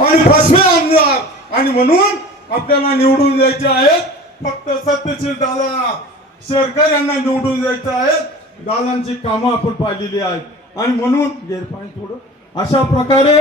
आणि फसवे आमदार आणि म्हणून आपल्याला निवडून द्यायचे आहेत फक्त सत्यशील दादा सरकार यांना निवडून द्यायचं आहेत. दादांची कामं आपण पाहिलेली आहेत. आणि म्हणून गेरपाणी थोडं. अशा प्रकारे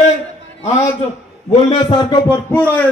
आज बोलण्यासारखं भरपूर आहे.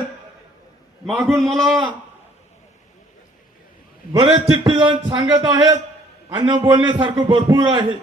मागून मला बरेच चिठ्ठीजण सांगत आहेत आणि बोलण्यासारखं भरपूर आहे.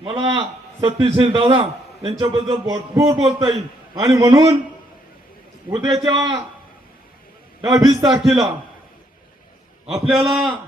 मला सत्यशील दादा यांच्याबद्दल भरपूर बोलता येईल. आणि म्हणून उद्याच्या या वीस तारखेला आपल्याला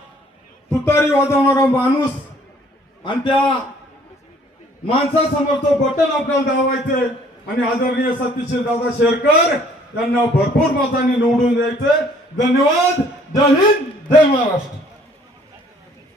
तुतारी वाजवणारा माणूस आणि त्या माणसासमोरचं बटन आपल्याला दाबायचंय. आणि आदरणीय सत्यशील दादा शेरकर यांना भरपूर मतांनी निवडून द्यायचंय. धन्यवाद. जय हिंद. जय महाराष्ट्र.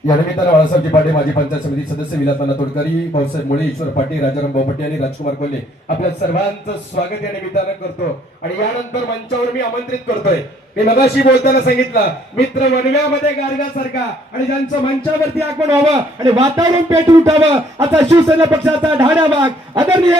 या निमित्तानं बाळासाहेबजी पाटील माजी पंचायत समिती सदस्य विलासना तोडकरी भाऊसाहेब मुळे ईश्वर पाटील राजाराम बापटे आणि राजकुमार कोल्हे आपल्या सर्वांचं स्वागत या निमित्तानं करतो. आणि यानंतर मंचावर मी आमंत्रित करतोय. मी मगाशी बोलताना सांगितलं मित्र वनव्यामध्ये गारव्यासारखा आणि ज्यांचं मंचावरती आगमन व्हावं आणि वातावरण पेट उठावं आता शिवसेना पक्षाचा ढाण्या भाग. आदरणीय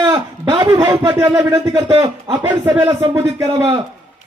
बाबू भाऊ पाटील यांना विनंती करतो आपण सभेला संबोधित करावं.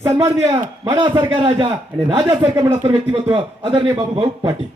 सन्माननीय मनासारखा राजा आणि राजासारखं मनाचं व्यक्तिमत्व आदरणीय बाबू भाऊ पाटील.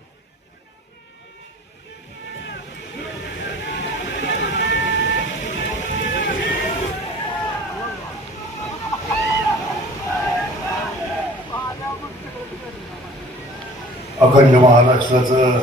अखंड महाराष्ट्राचं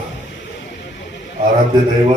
आराध्य दैवत